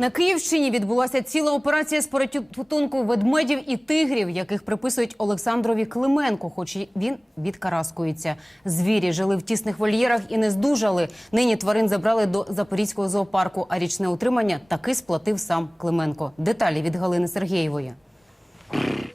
На Київщині відбулася ціла операція з порятунку ведмедів і тигрів, яких приписують Олександрові Клименко, хоч він відкараскується. Звірі жили в тісних вольєрах і не здужали. Нині тварин забрали до Запорізького зоопарку, а річне утримання таки сплатив сам Клименко. Деталі від Галини Сергієвої.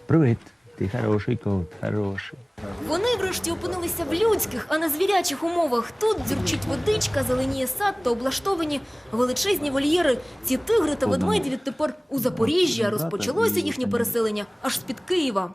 Привіт, ти хороший кот, хороший. Вони врешті опинилися в людських, а не звірячих умовах. Тут дзюрчить водичка, зеленіє сад та облаштовані величезні вольєри. Ці тигри та ведмеді відтепер у Запоріжжі, а розпочалося їхнє переселення аж з-під Києва.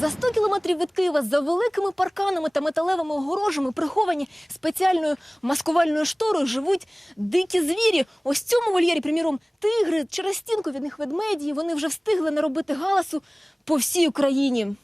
За 100 кілометрів від Києва за великими парканами та металевими огорожами, приховані спеціальною маскувальною шторою, живуть дикі звірі. Ось цьому вольєрі, приміром, тигри, через стінку від них ведмеді. Вони вже встигли наробити галасу по всій Україні.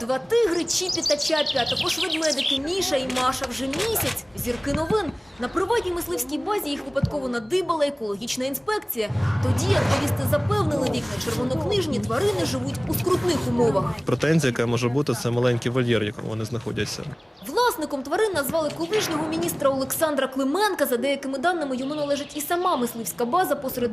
Два тигри Чіпі та Чапі, а також ведмедики Міша і Маша вже місяць. Зірки новин. На приватній мисливській базі їх випадково надибала екологічна інспекція. Тоді активісти запевнили, вікна червонокнижні тварини живуть у скрутних умовах. Претензія, яка може бути, це маленький вольєр, в якому вони знаходяться. Власником тварин назвали колишнього міністра Олександра Клименка. За деякими даними, йому належить і сама мисливська база посеред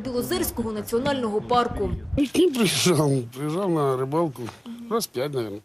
Білозерського національного парку. Приезжал, приезжал на рыбалку раз пять, наверное.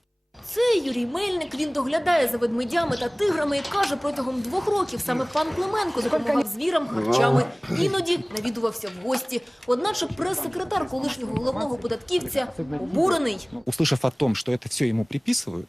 Це Юрій Мельник. Він доглядає за ведмедями та тиграми і каже, протягом двох років саме пан Клименко допомагав звірам харчами. Іноді навідувався в гості. Одначе прес-секретар колишнього головного податківця обурений. Услышав о том, что это все ему приписывают,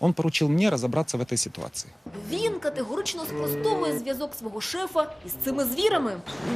он поручил мне разобраться в этой ситуации. Він категорично спростовує зв'язок свого шефа із цими звірами.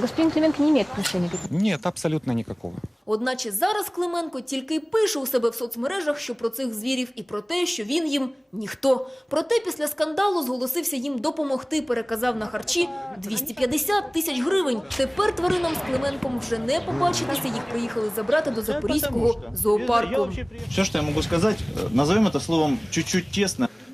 Господин Клименко не имеет отношения к этому. Нет, абсолютно никакого. Одначе зараз Клименко тільки й пише у себе в соцмережах, що про цих звірів і про те, що він їм ніхто. Проте після скандалу зголосився їм допомогти, переказав на харчі 250 тисяч гривень. Тепер тваринам з Клименком вже не побачитися. Їх приїхали забрати до Запорізького зоопарку. Все, что я могу сказать, э, назовем это словом чуть-чуть тесно.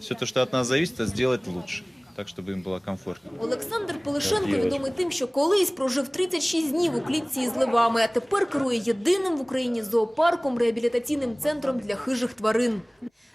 Все то, что от нас зависит, это сделать лучше, так, чтобы им было комфортно. Олександр Пилишенко відомий тим, що колись прожив 36 днів у клітці із левами, а тепер керує єдиним в Україні зоопарком, реабілітаційним центром для хижих тварин.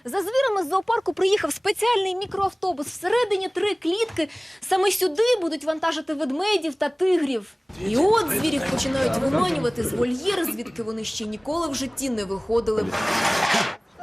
За звірами з зоопарку приїхав спеціальний мікроавтобус. Всередині три клітки. Саме сюди будуть вантажити ведмедів та тигрів. І от звірів починають виманювати з вольєр, звідки вони ще ніколи в житті не виходили.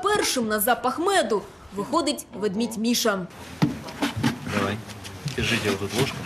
Першим на запах меду виходить ведмідь Міша. Давай, держите вот тут ложку,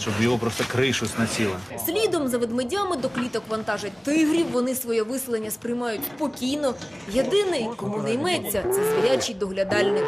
чтобы его просто крышу сносило. Слідом за ведмедями до кліток вантажать тигрів. Вони своє виселення сприймають спокійно. Єдиний, кому не йметься, це звірячий доглядальник.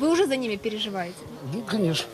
Вы уже за ними переживаете? Ну, конечно.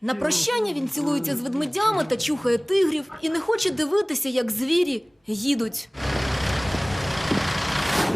На прощання він цілується з ведмедями та чухає тигрів і не хоче дивитися, як звірі їдуть.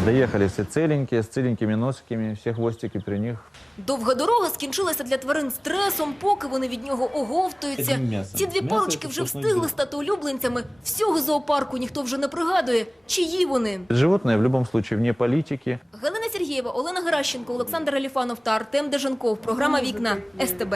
Доехали все целенькие, с целенькими носиками, все хвостики при них. Довга дорога скінчилася для тварин стресом, поки вони від нього оговтуються. Ці дві парочки вже встигли стати улюбленцями. Всього зоопарку ніхто вже не пригадує, чиї вони. Животные в любом случае вне политики. Галина Сергієва, Олена Геращенко, Олександр Аліфанов та Артем Деженков. Програма Вікна СТБ.